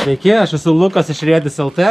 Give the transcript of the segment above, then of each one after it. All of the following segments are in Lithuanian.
Sveiki, aš esu Lukas iš Rėdis LT.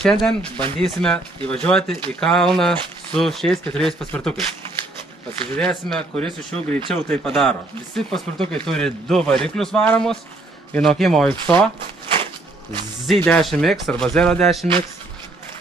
Šiandien bandysime įvažiuoti į kalną su šiais keturiais paspirtukais. Pasižiūrėsime, kuris iš jų greičiau tai padaro. Visi paspirtukai turi du variklius varomus. Inokimo XO, Z10X arba 010X,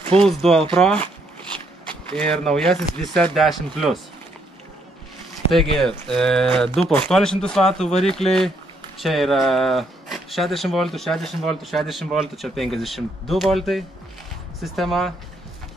Pulse Dual Pro ir naujasis Viset 10 Plus. Taigi, e, du po 800 vatų varikliai, čia yra 60 voltų, 60 voltų, 60 voltų, čia 52 voltai sistema,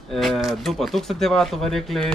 e, du po 1000 vatų varikliai,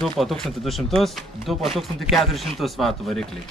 du po 1200, du po 1400 vatų varikliai.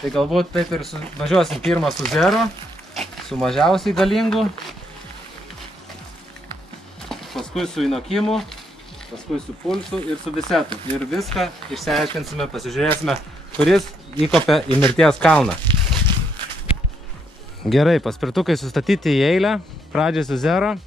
Tai galbūt taip ir su, važiuosim pirmą su zero, su mažiausiai galingu, paskui su inokimu, paskui su pulsu ir su visetu. Ir viską išsiaiškinsime, pasižiūrėsime, kuris įkopia į mirties kalną. Gerai, paspirtukai sustatyti į eilę, pradžiai su zero.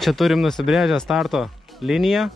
Čia turim nusibrėžę starto liniją.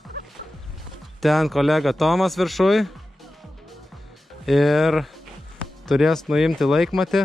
Ten kolega Tomas viršui. Ir turės nuimti laikmatį.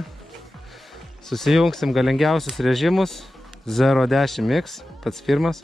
Susijungsim galingiausius režimus. 010X, pats pirmas.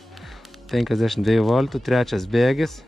52 voltų, trečias bėgis.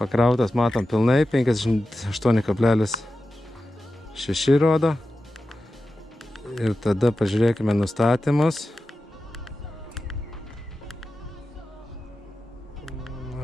Pakrautas, matom, pilnai, 58,6 rodo. Ir tada pažiūrėkime nustatymus.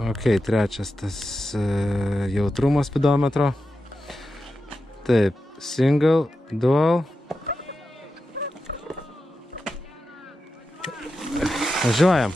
Ok, trečias tas e, jautrumo spidometro. Taip, single, dual. Važiuojam.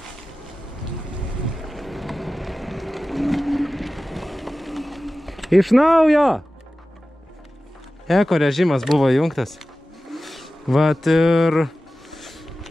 Iš naujo! Eko režimas buvo jungtas. Vat ir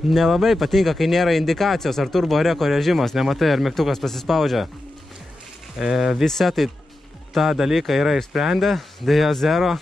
nelabai patinka, kai nėra indikacijos, ar turbo ar eko režimas, nematai, ar mygtukas pasispaudžia. E, visi tai tą dalyką yra išsprendę, dėja zero.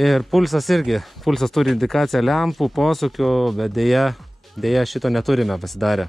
Ir pulsas irgi, pulsas turi indikaciją lempų, posūkių, bet dėja, dėja šito neturime pasidarę.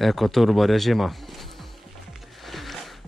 Eko turbo režimo.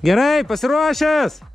Gerai, pasiruošęs!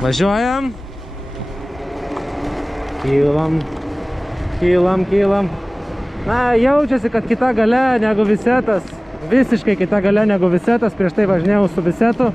Važiuojam. Kylam, kylam, kylam. Na, jaučiasi, kad kita gale negu visetas. Visiškai kita gale negu visetas. Prieš tai važinėjau su visetu.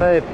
Taip.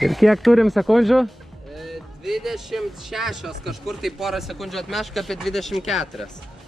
Ir kiek turim sekundžių? 26 kažkur tai porą sekundžių atmeška apie 24.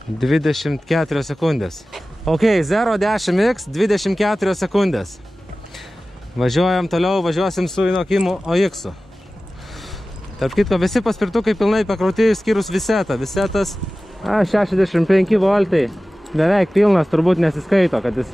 24 sekundės. Ok, 010X, 24 sekundės. Važiuojam toliau, važiuosim su Inokimu OX. -u. Tarp kitko, visi paspirtukai pilnai pakrauti, skyrus visetą. Visetas a, 65 voltai. Beveik pilnas, turbūt nesiskaito, kad jis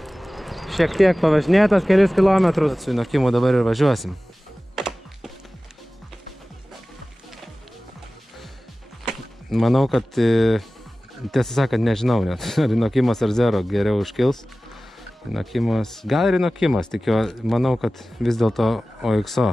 šiek tiek pavažinėtas kelis kilometrus. Su Inokimu dabar ir važiuosim. Manau, kad e, tiesą sakant, nežinau net, ar Inokimas ar Zero geriau užkils. Inokimas, gal ir Inokimas, tikiu, manau, kad vis dėlto OXO.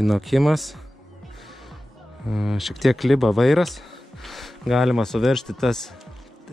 Inokimas, E, šiek tiek kliba vairas, galima suveršti tas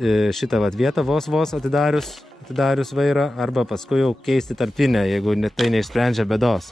e, šitą vat vietą vos vos atidarius, atidarius vairą, arba paskui jau keisti tarpinę, jeigu tai neišsprendžia bėdos.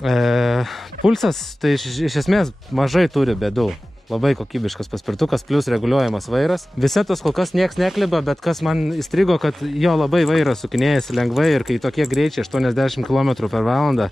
E, pulsas tai iš, iš esmės mažai turi bėdų. Labai kokybiškas paspirtukas, plus reguliuojamas vairas. Visetos kol kas nieks nekliba, bet kas man įstrigo, kad jo labai vairas sukinėjasi lengvai ir kai tokie greičiai 80 km per valandą,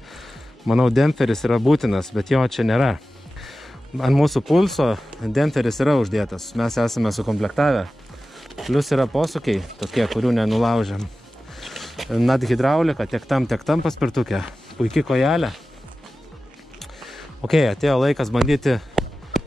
manau, demperis yra būtinas, bet jo čia nėra. Ant mūsų pulso demperis yra uždėtas, mes esame sukomplektavę. Plius yra posūkiai, tokie, kurių nenulaužiam. Nat hidraulika, tiek tam, tiek tam paspirtukė. Puikiai kojelė. Ok, atėjo laikas bandyti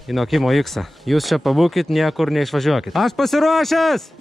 Inokimo X. -ą. Jūs čia pabūkit, niekur neišvažiuokit. Aš pasiruošęs!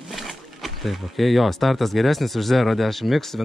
Taip, ok, jo, startas geresnis už 010X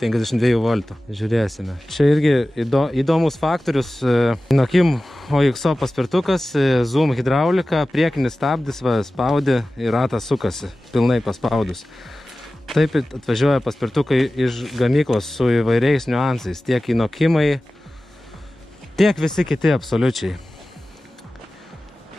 52 voltų. Žiūrėsime. Čia irgi įdo, įdomus faktorius. e, Nokim OXO paspirtukas, e, zoom hidraulika, priekinis stabdis, va, spaudi ir ratas sukasi, pilnai paspaudus. Taip atvažiuoja paspirtukai iš gamyklos su įvairiais niuansais, tiek įnokimai, tiek visi kiti absoliučiai.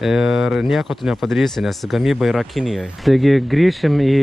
ir nieko tu nepadarysi, nes gamyba yra Kinijoje. Taigi grįšim į,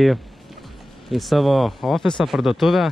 į savo ofisą, parduotuvę.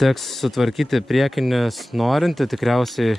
Teks sutvarkyti priekinius norinti tikriausiai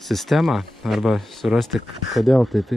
sistemą arba surasti, kodėl taip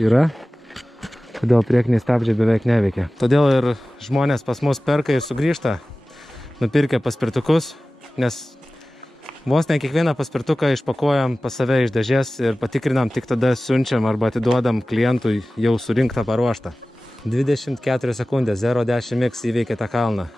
yra, kodėl priekiniai stabdžiai beveik neveikia. Todėl ir žmonės pas mus perka ir sugrįžta, nupirkę paspirtukus, nes vos ne kiekvieną paspirtuką išpakuojam pas save iš dėžės ir patikrinam, tik tada siunčiam arba atiduodam klientui jau surinktą paruoštą. 24 sekundės 010x įveikė tą kalną.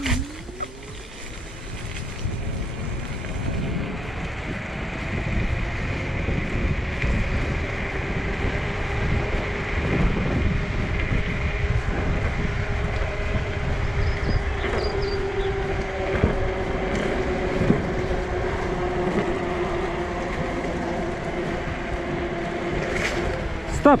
Stop!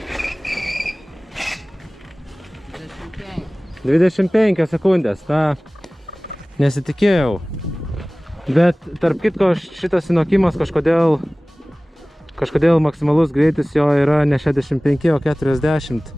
25 sekundės, na, nesitikėjau. Bet, tarp kitko, šitas įnokimas kažkodėl, kažkodėl maksimalus greitis jo yra ne 65, o 40.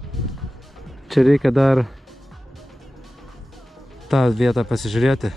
Čia reikia dar tą vietą pasižiūrėti.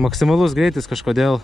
Maksimalus greitis kažkodėl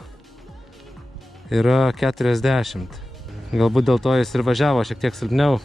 yra 40. Galbūt dėl to jis ir važiavo šiek tiek silpniau.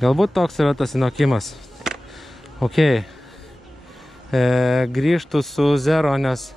Galbūt toks yra tas įnokimas. Ok. E, grįžtų su zero, nes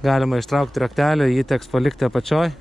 galima ištraukti raktelį, jį teks palikti apačioj.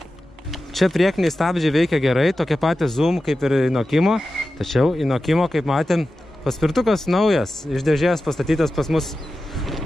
Čia priekiniai stabdžiai veikia gerai, tokie patys zoom kaip ir įnokimo. Tačiau įnokimo, kaip matėm, paspirtukas naujas, iš dėžės pastatytas pas mus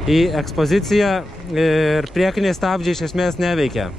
į ekspoziciją ir priekiniai stabdžiai iš esmės neveikia.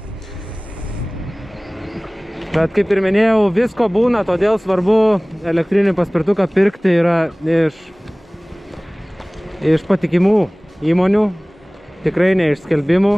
Bet kaip ir minėjau, visko būna, todėl svarbu elektrinį paspirtuką pirkti yra iš, iš patikimų įmonių, tikrai ne iš skelbimų.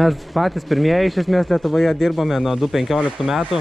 Mes patys pirmieji iš esmės Lietuvoje dirbame nuo 2015 metų.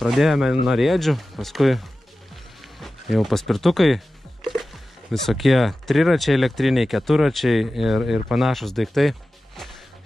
Pradėjome nuo rėdžių, paskui jau paspirtukai, visokie triračiai elektriniai, keturačiai ir, ir panašus daiktai.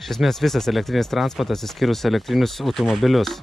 Iš esmės visas elektrinis transportas, įskyrus elektrinius automobilius,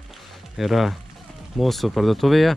yra mūsų parduotuvėje.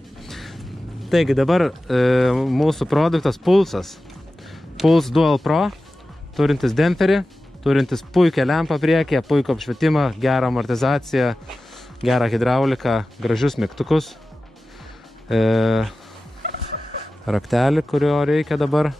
Taigi dabar e, mūsų produktas Pulsas. Puls Dual Pro, turintis demperį, turintis puikią lempą priekyje, puikų apšvietimą, gerą amortizaciją, gerą hidrauliką, gražius mygtukus. E, raktelį, kurio reikia dabar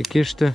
įkišti,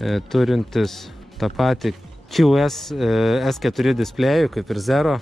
e, turintis tą patį QS e, S4 displejų, kaip ir Zero,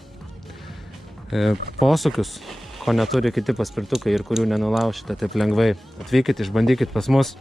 e, posūkius, ko neturi kiti paspirtukai ir kurių nenulaušite taip lengvai. Atvykit, išbandykit pas mus.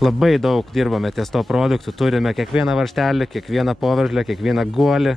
Labai daug dirbame ties to produktų, turime kiekvieną varštelį, kiekvieną poveržlę, kiekvieną guolį,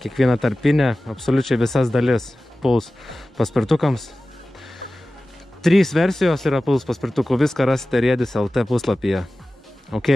kiekvieną tarpinę, absoliučiai visas dalis puls paspirtukams Trys versijos yra puls paspirtukų, viską rasite rėdis LT puslapyje. Ok.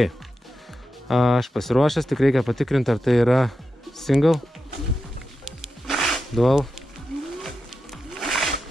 Aš pasiruošęs, tik reikia patikrinti, ar tai yra single, dual.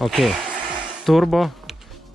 Ok. Turbo,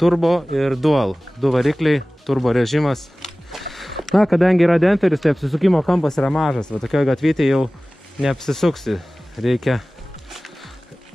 turbo ir dual. Du varikliai, turbo režimas. Na, kadangi yra demperis, tai apsisukimo kampas yra mažas, va tokioje gatvytėje jau neapsisuksi. Reikia.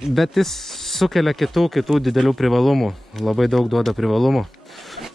Bet jis sukelia kitų, kitų didelių privalumų. Labai daug duoda privalumų.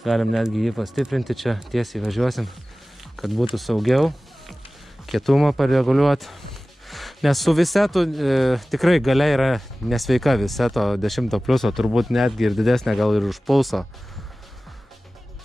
Galim netgi jį pastiprinti čia, tiesiai važiuosim, kad būtų saugiau. Kietumą pareguliuoti. Nes su visetu e, tikrai galia yra nesveika viseto 10 pliuso, turbūt netgi ir didesnė gal ir už pulso.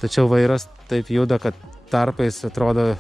Tačiau vairas taip juda, kad tarpais atrodo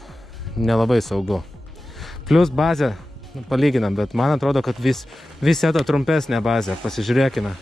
nelabai saugu. Plius bazė palyginam, bet man atrodo, kad vis, viseto trumpesnė bazė. Pasižiūrėkime.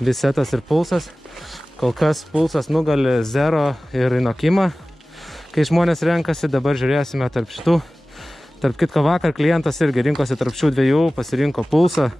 Visetas ir pulsas. Kol kas pulsas nugali zero ir inokimą. Kai žmonės renkasi, dabar žiūrėsime tarp šitų. Tarp kitko vakar klientas irgi rinkosi tarp šių dviejų, pasirinko pulsą.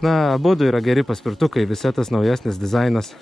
Na, abudu yra geri paspirtukai, visetas naujesnis dizainas.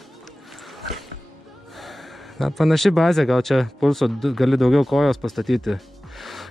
Na, panaši bazė, gal čia pulso gali daugiau kojos pastatyti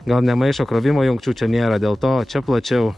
gal nemaišo krovimo jungčių čia nėra, dėl to čia plačiau.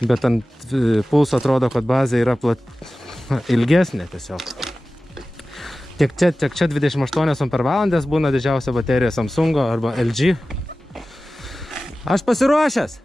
Bet ant pulso atrodo, kad bazė yra plat... ilgesnė tiesiog. Tiek čia, tiek čia 28 per valandas būna didžiausia baterija Samsungo arba LG. Aš pasiruošęs.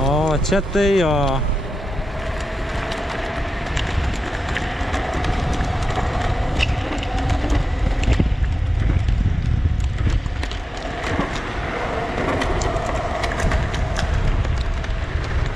O, čia tai jo.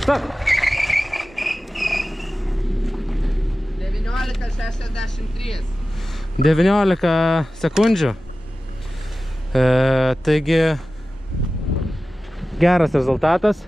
Stop. 1963. 19 sekundžių. E, taigi geras rezultatas.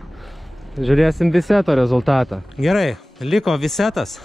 Žiūrėsim viseto rezultatą. Gerai, liko visetas.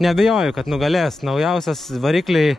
Nebejoju, kad nugalės naujausias varikliai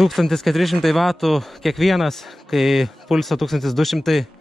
1400 vatų kiekvienas, kai pulso 1200.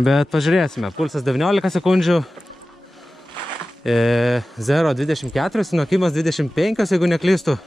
Bet pažiūrėsime, pulsas 19 sekundžių, e, 0,24, sinokimas 25, jeigu neklystu.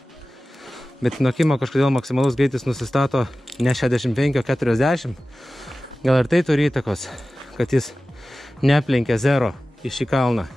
Bet nokimo kažkodėl maksimalus greitis nusistato ne 65, o 40. Gal ir tai turi įtakos, kad jis neaplenkė 0 į šį kalną.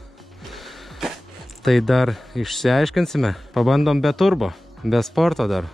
Tai dar išsiaiškinsime. Pabandom be turbo, be sporto dar.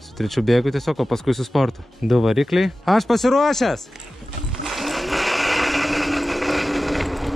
Su trečiu bėgu tiesiog, o paskui su sportu. Du varikliai. Aš pasiruošęs!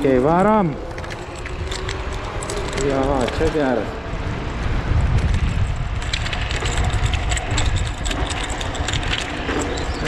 Ok, varom. Jo, čia geras.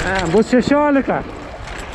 Ne, bus 16.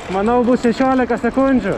Manau, bus 16 sekundžių.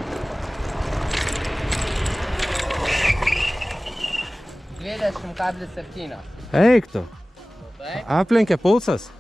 20,7. Eik tu. Aplenkė pulsas.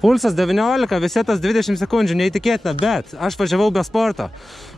Pulsas 19, visetas 20 sekundžių, neįtikėtina, bet aš važiavau be sporto.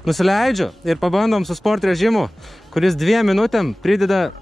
Nusileidžiu ir pabandom su sport režimu, kuris dviem minutėm prideda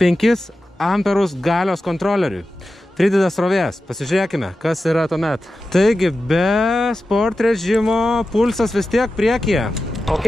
5 amperus galios kontrolieriui. Prideda srovės. Pasižiūrėkime, kas yra tuomet. Taigi, be sport režimo pulsas vis tiek priekyje. Ok,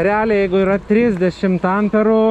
realiai, jeigu yra 30 amperų,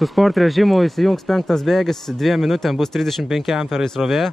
su sport režimu įsijungs penktas bėgis, dviem minutėm bus 35 amperai srovė.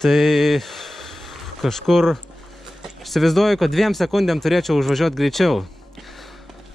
Tai kažkur įsivaizduoju, kad dviem sekundėm turėčiau užvažiuoti greičiau.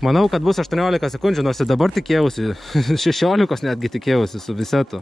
Manau, kad bus 18 sekundžių, nors ir dabar tikėjausi, 16 netgi tikėjausi su visetu.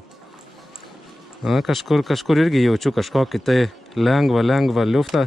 Na, kažkur, kažkur irgi jaučiu kažkokį tai lengvą, lengvą liuftą.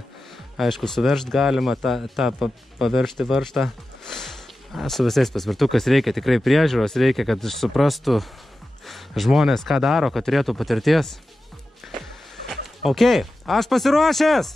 Aišku, suveršt galima tą, tą pa- paveršti varštą. A, Su visais pasvirtukais reikia tikrai priežiūros, reikia, kad suprastų žmonės, ką daro, kad turėtų patirties. Ok, aš pasiruošęs.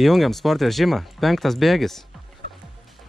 Įjungiam sport režimą. Penktas bėgis.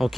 Ok.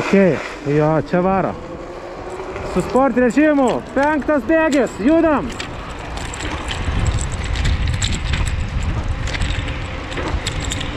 Ok, jo, čia varo. Su sport režimu. Penktas bėgis. Judam.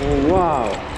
O, wow.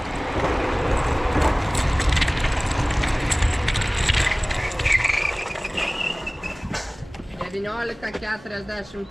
Devyniolika keturiasdešimt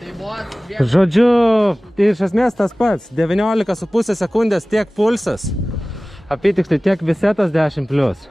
Tai buvo dviem... Žodžiu, iš esmės tas pats. 19,5 sekundės tiek pulsas. Apytiksliai tiek visetas 10 plus.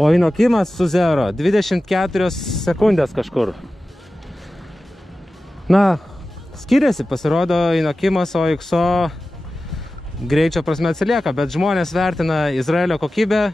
O įnokimas su 0. 24 sekundės kažkur. Na, skiriasi, pasirodo įnokimas, o XO greičio prasme atsilieka, bet žmonės vertina Izraelio kokybę,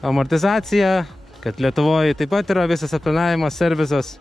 amortizaciją, kad Lietuvoje taip pat yra visas aplanavimas, servizas.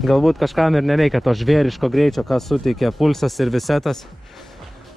Galbūt kažkam ir nereikia to žvėriško greičio, ką suteikia pulsas ir visetas.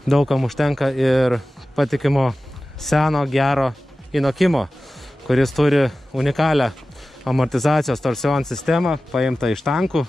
Daugam užtenka ir patikimo seno, gero įnokimo, kuris turi unikalią amortizacijos torsion sistemą, paimta iš tankų,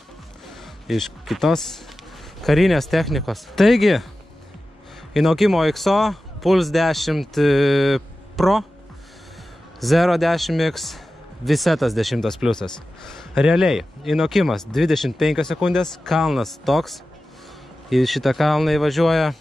iš kitos karinės technikos. Taigi, įnokimo XO, Puls 10 e, Pro, 010X, visetas 10 pliusas. Realiai, įnokimas 25 sekundės, kalnas toks, į šitą kalną įvažiuoja.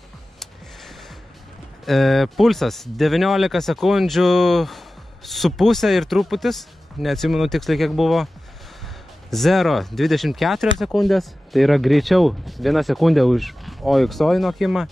E, pulsas 19 sekundžių su pusė ir truputis, neatsimenu tiksliai kiek buvo. 0, 24 sekundės, tai yra greičiau 1 sekundė už OXO įnokimą.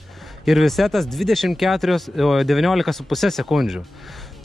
Ir visetas 24, o 19,5 sekundžių.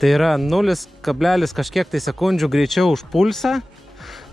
Tai yra 0, kablelis kažkiek tai sekundžių greičiau už pulsą,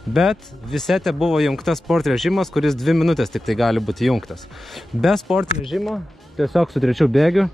Bet visete buvo jungtas sport režimas, kuris dvi minutės tik tai gali būti jungtas. Be sport režimo, tiesiog su trečiu bėgiu,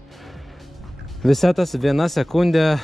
visetas viena sekundė,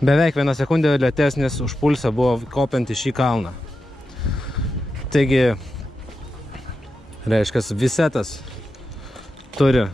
beveik viena sekundė lėtesnis už pulsą buvo kopiant į šį kalną. Taigi, reiškia, visetas turi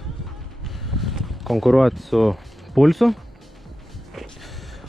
konkuruoti su pulsu,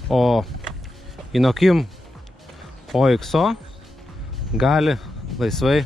o Inokim OXO gali laisvai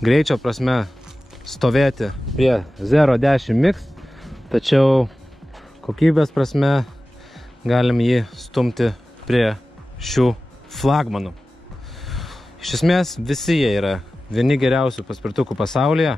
greičio prasme stovėti prie 0.10 mix, tačiau kokybės prasme galim jį stumti prie šių flagmanų. Iš esmės visi jie yra vieni geriausių paspirtukų pasaulyje.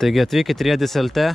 Taigi atvykit Riedis LT,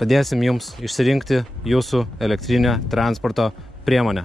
padėsim jums išsirinkti jūsų elektrinę transporto priemonę.